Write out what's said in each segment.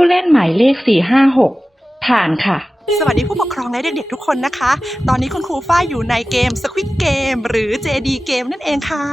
ผู้เล่นหมายเลข 456 ผ่านค่ะ สวัสดีผู้ปกครองและเด็กๆทุกคนนะคะ ตอนนี้คุณครูฝ้ายอยู่ในเกม Squid Game หรือ JD Game นั่นเองค่ะ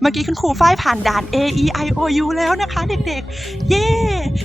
เมื่อกี้คุณครูฝ้ายผ่านด่าน A E I O U แล้วนะคะเด็กๆ เย้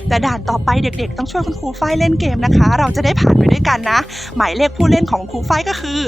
แต่ด่านต่อไปเด็กๆ ต้องช่วยคุณครูฝ้ายเล่นเกมนะคะ เราจะได้ผ่านไปด้วยกันนะ หมายเลขผู้เล่นของครูฝ้ายก็คือ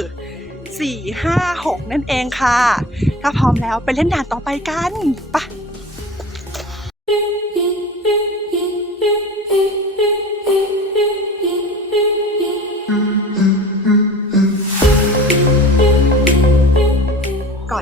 4 5 6 นั่นเองค่ะ ถ้าพร้อมแล้วไปเล่นด่านต่อไปกันไปะ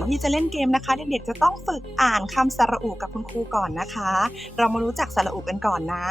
อนที่จะเล่นเกมนะคะ เด็กๆจะต้องฝึกอ่านคำสระอุกับคุณครูก่อนนะคะ เรามารู้จักสระอุกันก่อนนะ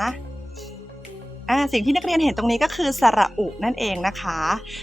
สิ่งที่นักเรียนเห็นตรงนี้ก็คือสระอุนั่นเองนะคะ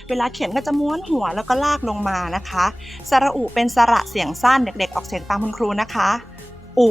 เวลาเขียนก็จะม้วนหัวแล้วก็ลากลงมานะคะ สระอุเป็นสระเสียงสั้นเด็กๆ ออกเสียงตามคุณครูนะคะ อุ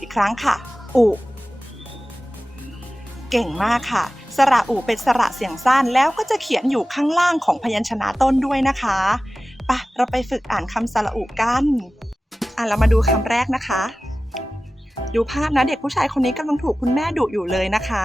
อีกครั้งค่ะ อุ เก่งมากค่ะ สระอุเป็นสระเสียงสั้นแล้วก็จะเขียนอยู่ข้างล่างของพยัญชนะต้นด้วยนะคะะเราไปฝึกอ่านคำสระอุกัน อะเรามาดูคำแรกนะคะ ดูภาพนะเด็กผู้ชายคนนี้กำลังถูกคุณแม่ดุอยู่เลยนะคะ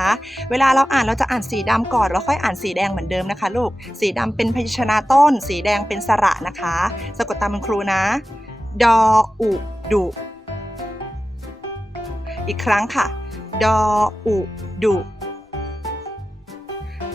เวลาเราอ่านเราจะอ่านสีดำก่อนแล้วค่อยอ่านสีแดงเหมือนเดิมนะคะ ลูก สีดำเป็นพยัญชนะต้น สีแดงเป็นสระนะคะ สะกดตามคุณครูนะ ดออุดุ อีกครั้งค่ะ ดออุดุ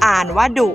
อ่านว่าดุ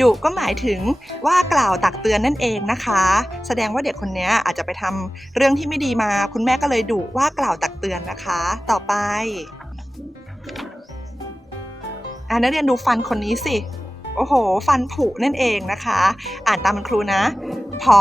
ดุก็หมายถึงว่ากล่าวตักเตือนนั่นเองนะคะ แสดงว่าเด็กคนนี้อาจจะไปทำเรื่องที่ไม่ดีมา คุณแม่ก็เลยดุว่ากล่าวตักเตือนนะคะ ต่อไปอ่านักเรียนดูฟันคนนี้สิ โอ้โห ฟันผุนั่นเองนะคะ อ่านตามคุณครูนะ ผอ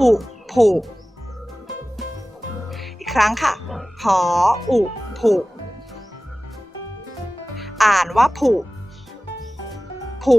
อุผุ อีกครั้งค่ะ ผอ อุผุ อ่านว่าผุ ผุ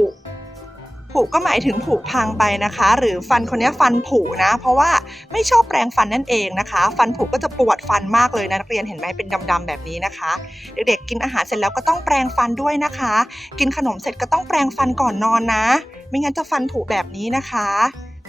ผุก็หมายถึงผุพังไปนะคะ หรือฟันคนนี้ฟันผุนะ เพราะว่าไม่ชอบแปรงฟันนั่นเองนะคะ ฟันผุก็จะปวดฟันมากเลยนะนักเรียนเห็นไหมเป็นดำๆแบบนี้นะคะ เด็กๆกินอาหารเสร็จแล้วก็ต้องแปรงฟันด้วยนะคะ กินขนมเสร็จก็ต้องแปรงฟันก่อนนอนนะ ไม่งั้นจะฟันผุแบบนี้นะคะ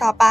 ต่อไป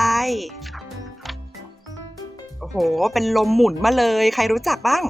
โอ้โห เป็นลมหมุนมาเลย ใครรู้จักบ้าง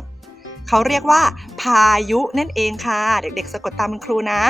เขาเรียกว่า พายุนั่นเองค่ะ เด็กๆ สะกดตามคุณครูนะ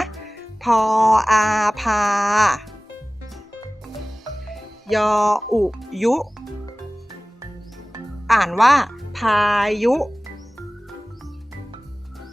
พออาพา ยออุยุ อ่านว่า พายุ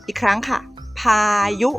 อีกครั้งค่ะ พายุ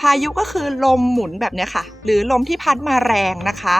พายุก็คือลมหมุนแบบเนี้ยค่ะ หรือลมที่พัดมาแรงนะคะ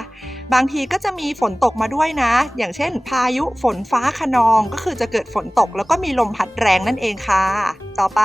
บางทีก็จะมีฝนตกมาด้วยนะ อย่างเช่น พายุฝนฟ้าคะนองก็คือจะเกิดฝนตก แล้วก็มีลมพัดแรงนั่นเองค่ะ ต่อไป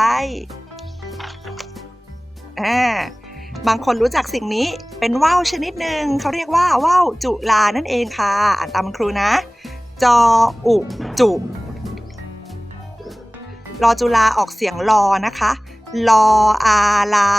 อ่า บางคนรู้จักสิ่งนี้เป็นว่าวชนิดหนึ่งเขาเรียกว่าว่าวจุลานั่นเองค่ะ อ่านตามครูนะ จออุจุรอจุลาออกเสียงรอนะคะลออาลา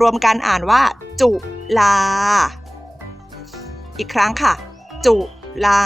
รวมกันอ่านว่า จุลา อีกครั้งค่ะ จุลา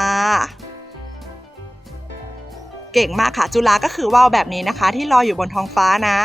เก่งมากค่ะ จุลาก็คือว่าวแบบนี้นะคะ ที่ลอยอยู่บนท้องฟ้านะ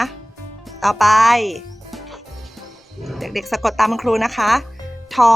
ต่อไป เด็กๆสะกดตามครูนะคะ ทอ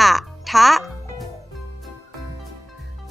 อะทะ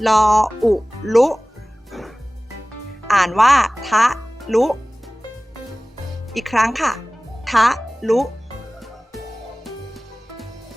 ลออุลุ อ่านว่า ทะลุ อีกครั้งค่ะ ทะลุ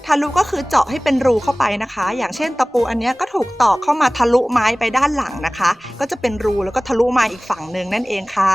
ทะลุก็คือเจาะให้เป็นรูเข้าไปนะคะ อย่างเช่นตะปูอันนี้ก็ถูกตอกเข้ามาทะลุไม้ไปด้านหลังนะคะ ก็จะเป็นรูแล้วก็ทะลุมาอีกฝั่งหนึ่งนั่นเองค่ะ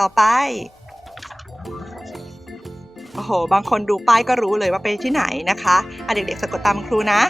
ต่อไป โอ้โห บางคนดูป้ายก็รู้เลยว่าไปที่ไหนนะคะอะเด็กๆสะกดตามครูนะ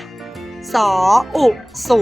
สออุสุ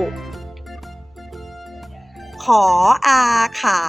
ขออาขา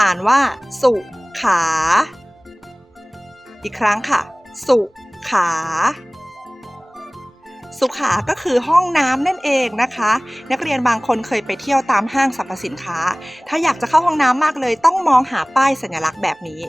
อ่านว่า สุขา อีกครั้งค่ะ สุขา สุขาก็คือห้องน้ำนั่นเองนะคะ นักเรียนบางคนเคยไปเที่ยวตามห้างสรรพสินค้า ถ้าอยากจะเข้าห้องน้ำมากเลย ต้องมองหาป้ายสัญลักษณ์แบบนี้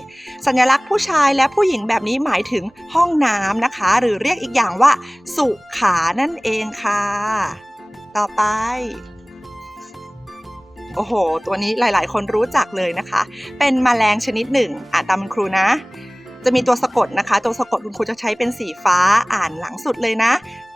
สัญลักษณ์ผู้ชายและผู้หญิงแบบนี้หมายถึงห้องน้ำนะคะ หรือเรียกอีกอย่างว่า สุขานั่นเองค่ะ ต่อไปโอ้โห ตัวนี้หลาย ๆ คนรู้จักเลยนะคะ เป็นแมลงชนิดหนึ่ง อ่านตามคุณครูนะ จะมีตัวสะกดนะคะ ตัวสะกดคุณครูจะใช้เป็นสีฟ้าอ่านหลังสุดเลยนะ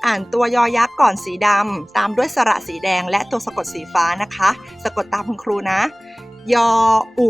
อ่านตัวยอยักษ์ก่อนสีดำตามด้วยสระสีแดง และตัวสะกดสีฟ้านะคะ สะกดตามคุณครูนะ ยออุ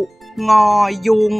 งอยุง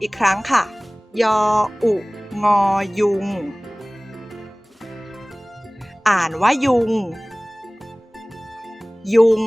อีกครั้งค่ะ ยออุงอยุง อ่านว่ายุง ยุง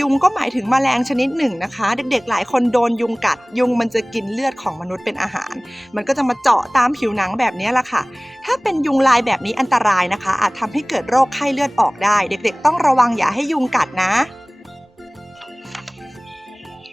ยุงก็หมายถึงแมลงชนิดหนึ่งนะคะ เด็กๆ หลายคนโดนยุงกัด ยุงมันจะกินเลือดของมนุษย์เป็นอาหาร มันก็จะมาเจาะตามผิวหนังแบบนี้แหละค่ะ ถ้าเป็นยุงลายแบบนี้อันตรายนะคะ อาจทำให้เกิดโรคไข้เลือดออกได้ เด็กๆ ต้องระวังอย่าให้ยุงกัดนะ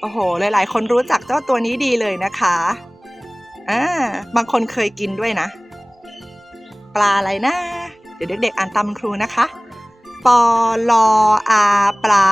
โอ้โหหลายๆ คนรู้จักเจ้าตัวนี้ดีเลยนะคะอ่าบางคนเคยกินด้วยนะ ปลาอะไรนะ เดี๋ยวเด็กๆ อ่านตามครูนะคะ ปอลออาปลา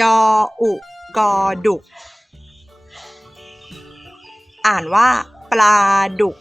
ดออุกอดุก อ่านว่า ปลาดุก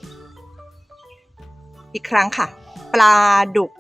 อีกครั้งค่ะ ปลาดุก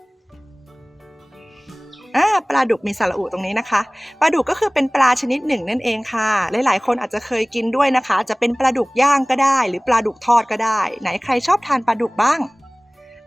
อ่าปลาดุกมีสระอุตรงนี้นะคะ ปลาดุกก็คือเป็นปลาชนิดหนึ่งนั่นเองค่ะ หลาย ๆ คนอาจจะเคยกินด้วยนะคะ จะเป็นปลาดุกย่างก็ได้ หรือปลาดุกทอดก็ได้ ไหนใครชอบทานปลาดุกบ้าง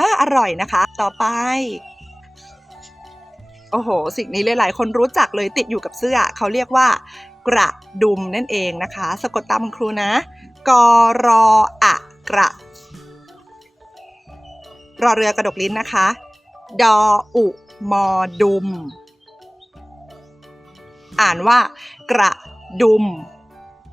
อ่าอร่อยนะคะ ต่อไป โอ้โห สิ่งนี้หลายๆ คนรู้จักเลยติดอยู่กับเสื้อ เขาเรียกว่า กระดุมนั่นเองนะคะ สะกดตามคุณครูนะ กรออะกระ รอเรือกระดกลิ้นนะคะ ดออุมอดุม อ่านว่า กระดุม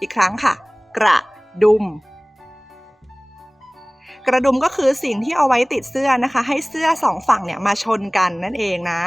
อีกครั้งค่ะ กระดุม กระดุมก็คือสิ่งที่เอาไว้ติดเสื้อนะคะ ให้เสื้อสองฝั่งเนี่ยมาชนกันนั่นเองนะ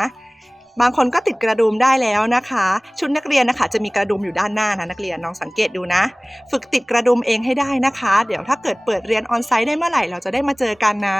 บางคนก็ติดกระดุมได้แล้วนะคะ ชุดนักเรียนนะคะ จะมีกระดุมอยู่ด้านหน้านะนักเรียนลองสังเกตดูนะ ฝึกติดกระดุมเองให้ได้นะคะ เดี๋ยวถ้าเกิดเปิดเรียนออนไซต์ได้เมื่อไหร่เราจะได้มาเจอกันนะ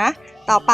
ต่อไป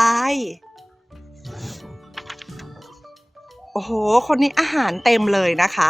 โอ้โห คนนี้อาหารเต็มเลยนะคะ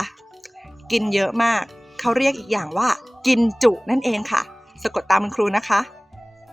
กินเยอะมาก เขาเรียกอีกอย่างว่า กินจุนั่นเองค่ะ สะกดตามคุณครูนะคะ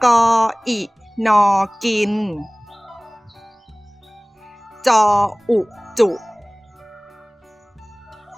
กออินอกิน จออุจุ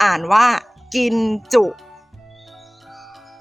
อ่านว่า กินจุ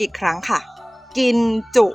อีกครั้งค่ะ กินจุ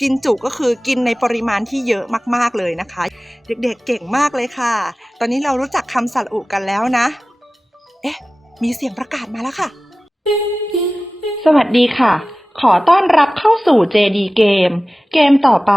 กินจุก็คือกินในปริมาณที่เยอะมาก ๆ เลยนะคะ เด็กๆเก่งมากเลยค่ะ ตอนนี้เรารู้จักคำสระอุกันแล้วนะ เอ๊ะ มีเสียงประกาศมาแล้วค่ะ สวัสดีค่ะ ขอต้อนรับเข้าสู่ JD เกม เกมต่อไป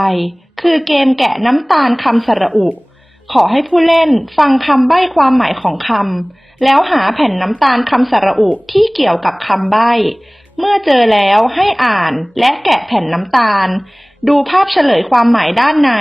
คือเกมแกะน้ำตาลคำสระอุ ขอให้ผู้เล่นฟังคำใบ้ความหมายของคำ แล้วหาแผ่นน้ำตาลคำสระอุที่เกี่ยวกับคำใบ้ เมื่อเจอแล้วให้อ่านและแกะแผ่นน้ำตาล ดูภาพเฉลยความหมายด้านใน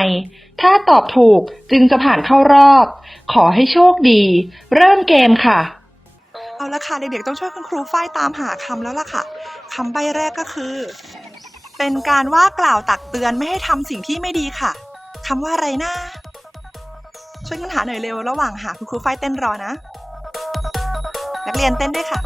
ถ้าตอบถูกจึงจะผ่านเข้ารอบ ขอให้โชคดี เริ่มเกมค่ะ เอาละค่ะเด็กๆต้องช่วยคุณครูฝ้ายตามหาคำแล้วล่ะค่ะคำใบแรกก็คือ เป็นการว่ากล่าวตักเตือนไม่ให้ทำสิ่งที่ไม่ดีค่ะคำว่าอะไรนะช่วยกันหาหน่อยเร็วระหว่างหาคุณครูฝ้ายเต้นรอนะ นักเรียนเต้นด้วยค่ะ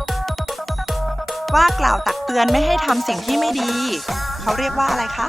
ว่ากล่าวตักเตือนไม่ให้ทำสิ่งที่ไม่ดี เขาเรียกว่าอะไรคะ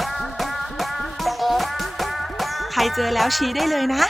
ใครเจอแล้วชี้ได้เลยนะ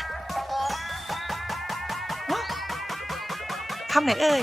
คำไหนเอ่ย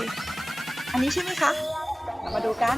อันนี้ใช่ไหมคะ เรามาดูกัน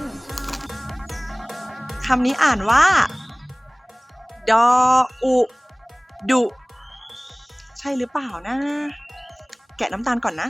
คำนี้อ่านว่า ดออุดุ ใช่หรือเปล่านะ แกะน้ำตาลก่อนนะ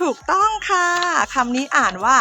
ถูกต้องค่ะคำนี้อ่านว่า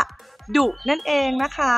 ดุนั่นเองนะคะ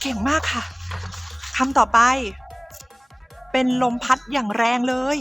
เก่งมากค่ะคำต่อไป เป็นลมพัดอย่างแรงเลย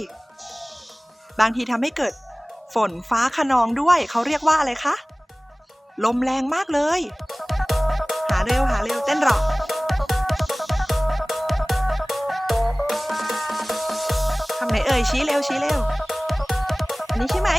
บางทีทำให้เกิด ฝนฟ้าขนองด้วย เขาเรียกว่าอะไรคะ ลมแรงมากเลย หาเร็วหาเร็วเต้นรอคำไหนเอ่ยชี้เร็วชี้เร็ว อันนี้ใช่ไหม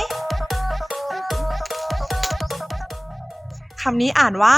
คำนี้อ่านว่า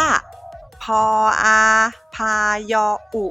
พออาพายออุ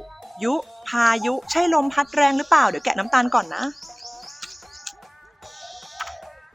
ยุ พายุ ใช่ลมพัดแรงหรือเปล่า เดี๋ยวแกะน้ำตาลก่อนนะ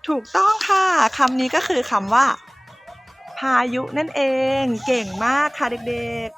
ถูกต้องค่ะคำนี้ก็คือคำว่า พายุนั่นเอง เก่งมากค่ะเด็ก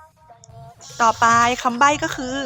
ๆ ต่อไปคำใบ้ก็คือ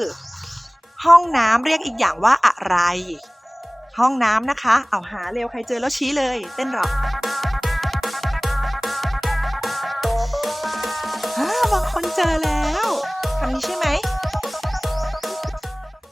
ห้องน้ำเรียกอีกอย่างว่าอะไร ห้องน้ำนะคะ เอาหาเร็วใครเจอแล้วชี้เลย เต้นหรอกบางคนเจอแล้วคำนี้ใช่ไหม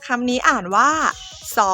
คำนี้อ่านว่าสอ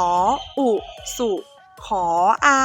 อุ สุ ขออา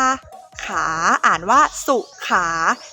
ขา อ่านว่าสุขา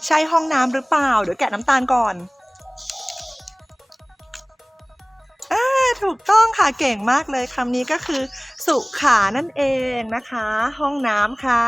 ใช่ห้องน้ำหรือเปล่า เดี๋ยวแกะน้ำตาลก่อนอถูกต้องค่ะเก่งมากเลยคำนี้ก็คือ สุขานั่นเองนะคะ ห้องน้ำค่ะ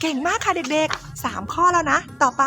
เก่งมากค่ะเด็กๆสามข้อแล้วนะ ต่อไป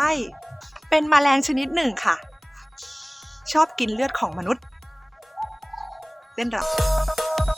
เป็นแมลงชนิดหนึ่งค่ะ ชอบกินเลือดของมนุษย์เต้นรำ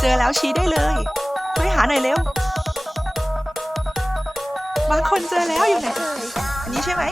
เจอแล้วชี้ได้เลยช่วยหาหน่อยเร็ว บางคนเจอแล้วอยู่ไหนเอ่ยอันนี้ใช่ไหม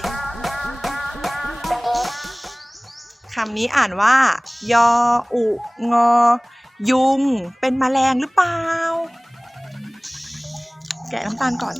คำนี้อ่านว่า ยออุงอ ยุง เป็นแมลงหรือเปล่า แกะน้ำตาลก่อน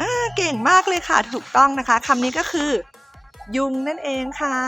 อ่าเก่งมากเลยค่ะถูกต้องนะคะคำนี้ก็คือ ยุงนั่นเองค่ะ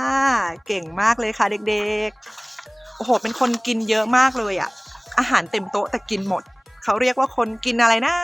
เก่งมากเลยค่ะเด็กๆ โอ้โห เป็นคนกินเยอะมากเลยอะอาหารเต็มโต๊ะแต่กินหมด เขาเรียกว่าคนกินอะไรนะ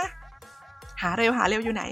หาเร็วหาเร็วอยู่ไหน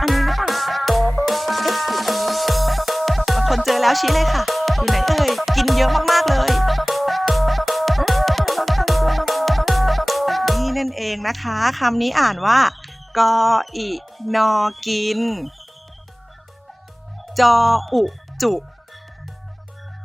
อันนี้หรือเปล่าเอ๊ะบางคนเจอแล้วชี้เลยค่ะ อยู่ไหนเอ่ย กินเยอะมากๆเลย นี่นั่นเองนะคะคำนี้อ่านว่า กออินอกิน จออุจุ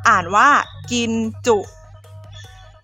อ่านว่ากินจุ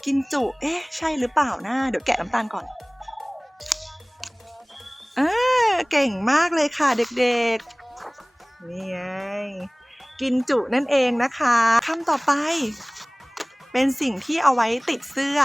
กินจุ เอ๊ะ ใช่หรือเปล่านะ เดี๋ยวแกะน้ำตาลก่อนอ่าเก่งมากเลยค่ะเด็กๆ นี่ไง กินจุนั่นเองนะคะคำต่อไป เป็นสิ่งที่เอาไว้ติดเสื้อ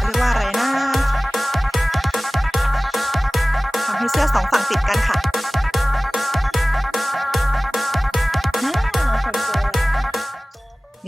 เรียกว่าอะไรนะ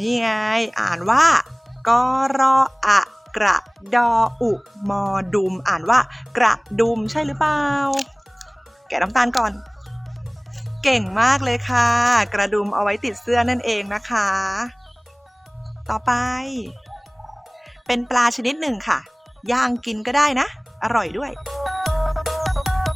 นี่ไง อ่านว่ากรออะกระดออุมอดุม อ่านว่ากระดุมใช่หรือเปล่า แกะน้ำตาลก่อน เก่งมากเลยค่ะ กระดุมเอาไว้ติดเสื้อนั่นเองนะคะ ต่อไป เป็นปลาชนิดหนึ่งค่ะ ย่างกินก็ได้นะ อร่อยด้วย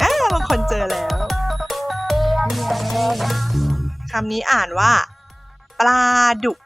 อ่าบางคนเจอแล้ว คำนี้อ่านว่า ปลาดุก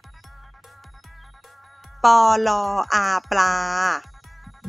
ปอลออาปลา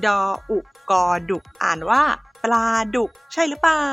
ดออุกอดุก อ่านว่า ปลาดุก ใช่หรือเปล่า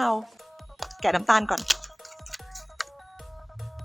แกะน้ำตาลก่อน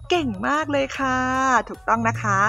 เก่งมากเลยค่ะ ถูกต้องนะคะ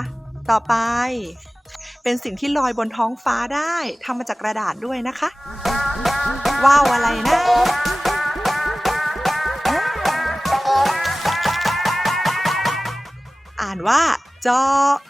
ต่อไป เป็นสิ่งที่ลอยบนท้องฟ้าได้ทำมาจากกระดาษด้วยนะคะว่าวอะไรนะอ่านว่า จอ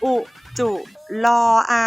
อุจุ ลออา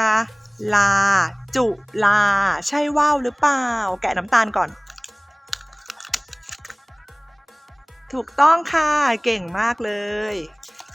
ลา จุลา ใช่ว่าวหรือเปล่า แกะน้ำตาลก่อน ถูกต้องค่ะ เก่งมากเลย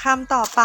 คำต่อไป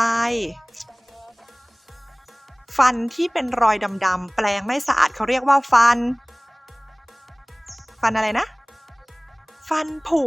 ฟันที่เป็นรอยดำๆแปลงไม่สะอาดเขาเรียกว่าฟัน ฟันอะไรนะ ฟันผุ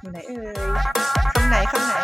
อยู่ไหนเอ่ยคำไหนคำไหน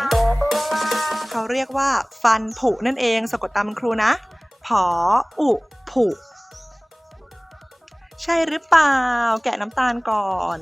เขาเรียกว่า ฟันผุนั่นเองสะกดตามคุณครูนะ ผออุผุ ใช่หรือเปล่า แกะน้ำตาลก่อน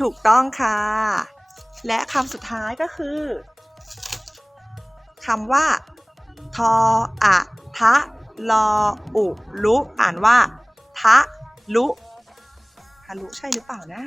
ถูกต้องค่ะ และคำสุดท้ายก็คือคำว่า ทออะทะลออุลุอ่านว่า ทะลุทะลุใช่หรือเปล่านะ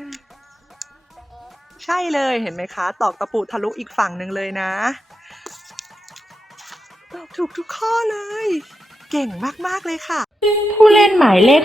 ใช่เลยเห็นไหมคะ ตอกตะปูทะลุอีกฝั่งหนึ่งเลยนะ ถูกทุกข้อเลย เก่งมาก ๆ เลยค่ะ ผู้เล่นหมายเลข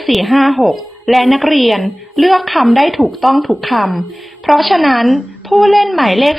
456 และนักเรียนเลือกคำได้ถูกต้องทุกคำ เพราะฉะนั้นผู้เล่นหมายเลข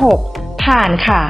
456 ผ่านค่ะ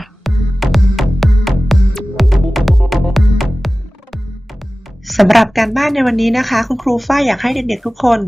สำหรับการบ้านในวันนี้นะคะ คุณครูฝ้ายอยากให้เด็กๆทุกคน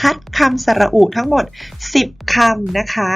คัดคำสระอุทั้งหมด 10คำนะคะ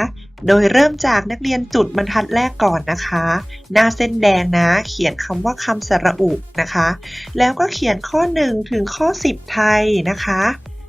โดยเริ่มจากนักเรียนจุดบรรทัดแรกก่อนนะคะ หน้าเส้นแดงนะ เขียนคำว่าคำสระอุนะคะ แล้วก็เขียนข้อ 1 ถึงข้อ 10 ไทยนะคะ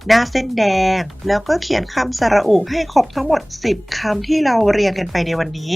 หน้าเส้นแดง แล้วก็เขียนคำสระอุให้ครบทั้งหมด 10 คำที่เราเรียนกันไปในวันนี้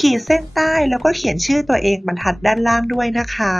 ขีดเส้นใต้แล้วก็เขียนชื่อตัวเองบรรทัดด้านล่างด้วยนะคะ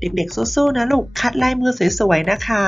เด็กๆสู้ๆนะลูกคัดลายมือสวยๆนะคะ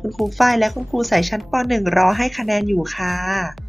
คุณครูฝ้ายและคุณครูสายชั้นป .1 รอให้คะแนนอยู่ค่ะ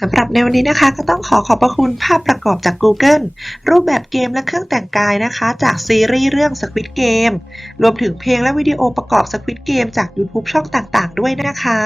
สำหรับในวันนี้นะคะก็ต้องขอขอบพระคุณภาพประกอบจาก Google รูปแบบเกมและเครื่องแต่งกายนะคะ จากซีรีส์เรื่อง Squid Game รวมถึงเพลงและวิดีโอประกอบ Squid Game จาก YouTube ช่องต่างๆ ด้วยนะคะ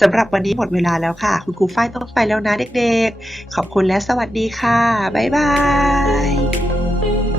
สำหรับวันนี้หมดเวลาแล้วค่ะ คุณครูฝ้ายต้องไปแล้วนะเด็กๆ ขอบคุณและสวัสดีค่ะ บ๊ายบาย